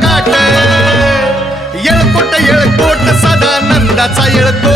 காட்டு. எழுக்கோட்ட எழுக்கோட்ட சதானந்தாச்சா எழுக்கோ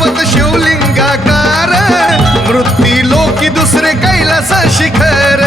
पर्वत शिवलिंगाकार. मृत्यू लोकी दुसरे कैलास शिखर.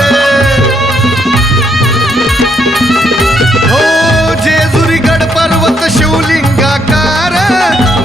हो जेजुरी गड पर्वत शिवलिंगाकार.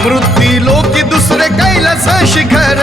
मृत्यू लोकी दुसरे कैलास शिखर.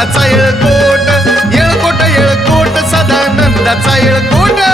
सदानंदाचा येळकोट येळकोट येळकोट सदानंदाचा येळकोट येळकोट.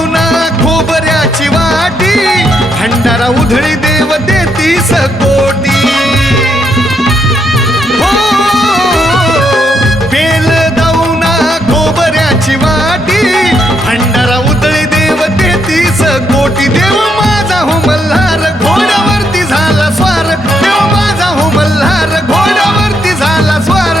खोबऱ्याची भंडारा उधळी देव देतीस कोटी देव माझा हो मल्हार. घोड्यावरती झाला स्वार. देव माझा हो मल्हार. घोड्यावरती झाला स्वार.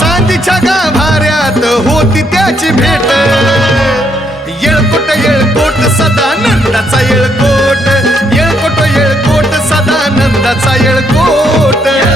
चांदीच्या गाभाऱ्यात होती त्याची भेट. येळकोट येळकोट सदानंदाचा येळकोट. येळकोट येळकोट सदानंदाचा येळकोट येळकोट.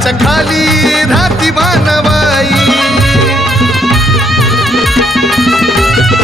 गडाच्या खाली राती बानवाई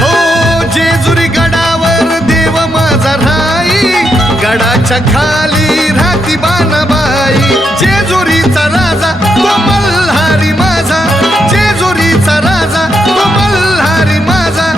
हो जेजुरी गडावर देव माझा राई. गडाच्या खाली राती बानबाई जेजुरीचा राजा तो मल्हारी माझा. जेजुरीचा राजा तो मल्हारी माझा.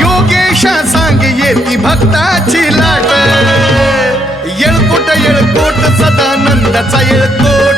योगेशा सांग येती भक्ताची लाट. येळकोट येळकोट सदानंदाचा येळकोट.